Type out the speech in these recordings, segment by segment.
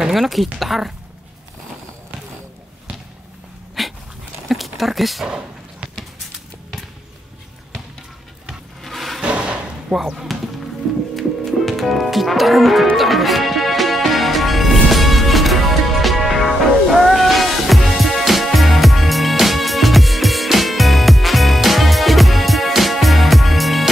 ini kan gitar. Eh ini gitar guys. Wow. Gitar gitar guys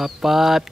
Papat.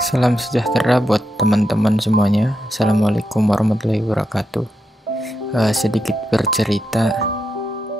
Salam sejahtera buat teman-teman semuanya. Assalamualaikum warahmatullahi wabarakatuh. Eh, sedikit bercerita,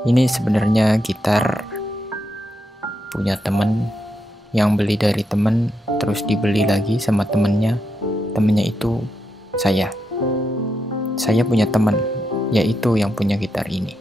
ini sebenarnya gitar punya temen yang beli dari temen, terus dibeli lagi sama temennya. Temennya itu saya. Saya punya teman, yaitu yang punya gitar ini.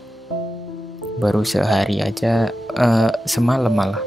Baru sehari aja, eh, semalam malah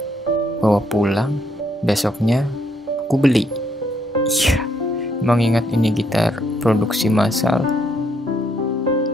bawa pulang. Besoknya aku beli. Iya, mengingat ini gitar produksi massal,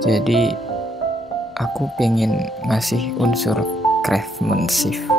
jadi aku pengen ngasih unsur craftsmanship.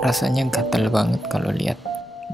Rasanya gatel banget kalau lihat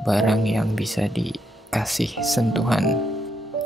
barang yang bisa dikasih sentuhan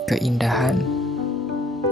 keindahan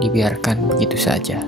dibiarkan begitu saja.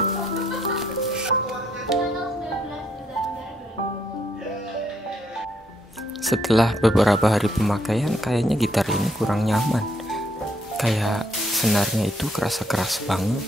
Setelah beberapa hari pemakaian, kayaknya gitar ini kurang nyaman. Kayak senarnya itu kerasa keras banget.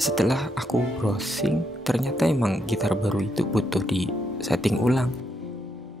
Setelah aku browsing, ternyata emang gitar baru itu butuh di setting ulang.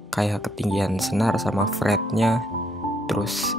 Kayak ketinggian senar sama fretnya. Terus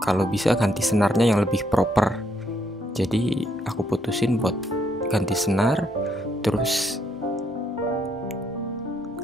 kalau bisa ganti senarnya yang lebih proper. Jadi aku putusin buat ganti senar, terus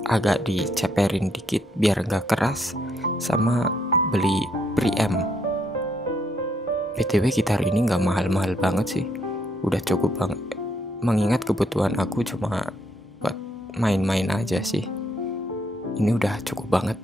agak diceperin dikit biar nggak keras sama beli preamp btw gitar ini nggak mahal-mahal banget sih. Udah cukup banget mengingat kebutuhan aku cuma buat main-main aja sih. Ini udah cukup banget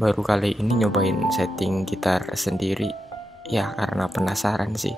baru kali ini nyobain setting gitar sendiri. Ya karena penasaran sih.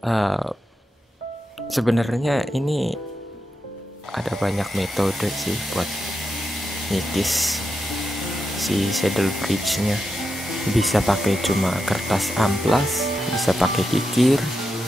Eh, sebenarnya ini ada banyak metode sih buat ngikis si saddle bridge nya bisa pakai cuma kertas amplas bisa pakai kikir.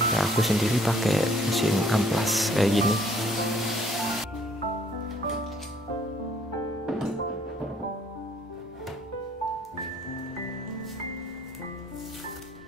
Ya aku sendiri pakai mesin amplas kayak gini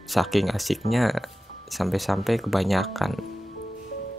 saking asiknya sampai-sampai kebanyakan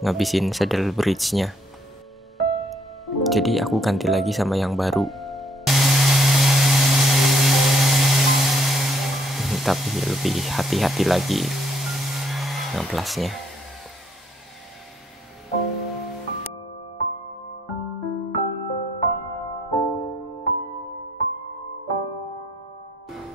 ngabisin saddle bridge-nya. Jadi aku ganti lagi sama yang baru. Tapi lebih hati-hati lagi ngamplasnya.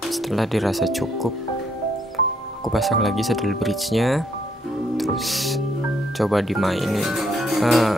Setelah dirasa cukup, pasang lagi saddle bridge-nya. Terus coba dimainin. Uh,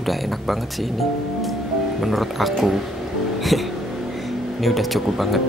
udah enak banget sih ini. Menurut aku. Ini udah cukup banget.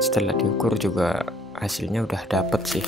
Setelah diukur juga hasilnya udah dapet sih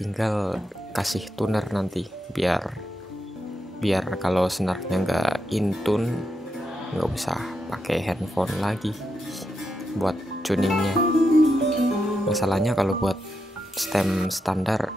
tinggal kasih tuner nanti biar biar kalau senarnya nggak intun nggak usah pakai handphone lagi buat tuningnya. Masalahnya kalau buat stem standar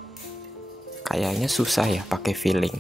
kayaknya susah ya pakai feeling.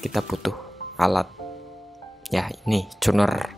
Kita butuh alat. Ya ini tuner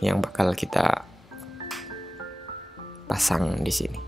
yang bakal kita pasang di sini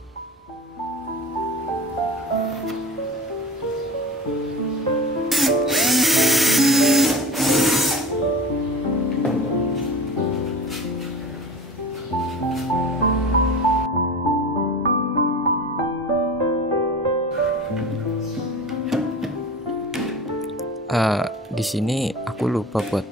uh, di sini aku lupa buat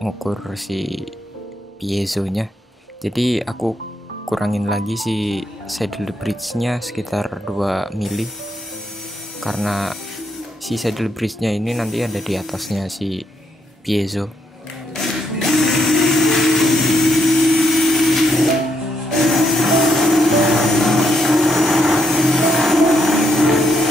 ngukur si piezonya. Jadi aku kurangin lagi si saddle bridge-nya sekitar 2 mili. Karena si saddle bridge-nya ini nanti ada di atasnya si piezo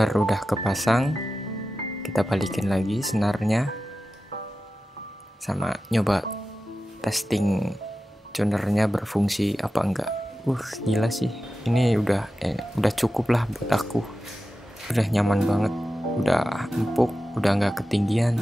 tuner udah kepasang kita balikin lagi senarnya sama nyoba testing tunernya berfungsi apa enggak. Uh gila sih. Ini udah eh, udah cukup lah buat aku. Udah nyaman banget udah empuk udah nggak ketinggian.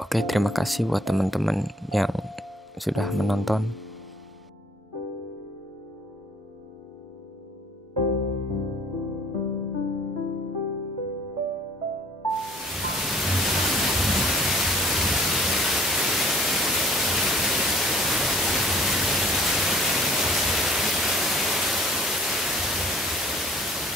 Oke terima kasih buat teman-teman yang sudah menonton